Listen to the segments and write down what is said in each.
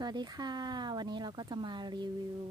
สวัสดีค่ะ วันนี้เราก็จะมารีวิว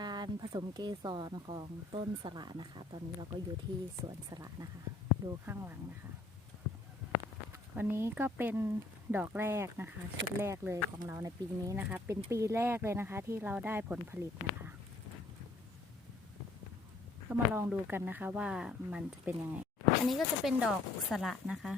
การผสมเกสรของต้นสละนะคะ ตอนนี้เราก็อยู่ที่สวนสละนะคะ ดูข้างหลังนะคะ วันนี้ก็เป็นดอกแรกนะคะ ชุดแรกเลยของเราในปีนี้นะคะ เป็นปีแรกเลยนะคะ ที่เราได้ผลผลิตนะคะ ก็มาลองดูกันนะคะว่ามันจะเป็นยังไง อันนี้ก็จะเป็นดอกสละนะคะ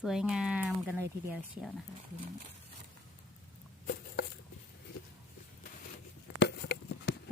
สวยงามกันเลยทีเดียวเชียวนะคะปีนี้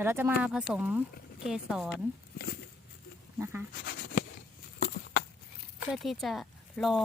ดี๋ยวเราจะมาผสมเกสรนะคะ เพื่อที่จะรอ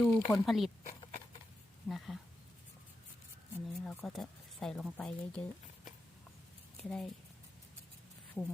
ดูผลผลิตนะคะ อันนี้เราก็จะใส่ลงไปเยอะๆ จะได้ฟุ้ง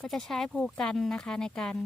ก็จะใช้ภูกันนะคะในการ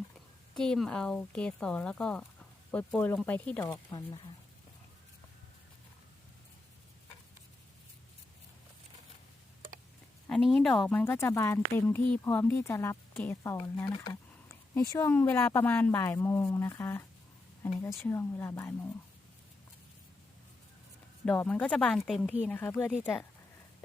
จิ้มเอาเกสรแล้วก็โปรยๆลงไปที่ดอกมันนะคะ อันนี้ดอกมันก็จะบานเต็มที่พร้อมที่จะรับเกสรแล้วนะคะ ในช่วงเวลาประมาณบ่ายโมงนะคะ อันนี้ก็ช่วงเวลาบ่ายโมง ดอกมันก็จะบานเต็มที่นะคะ เพื่อที่จะ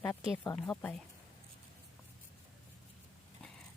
รับเกสรเข้าไป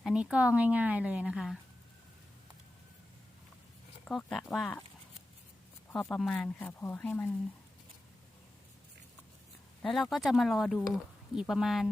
อันนี้ก็ง่ายๆเลยนะคะ ก็กะว่าพอประมาณค่ะ พอให้มัน แล้วเราก็จะมารอดูอีกประมาณ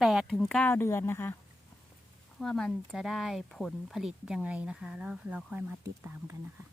แปดถึงเก้าเดือนนะคะ ว่ามันจะได้ผลผลิตยังไงนะคะ แล้วเราค่อยมาติดตามกันนะคะ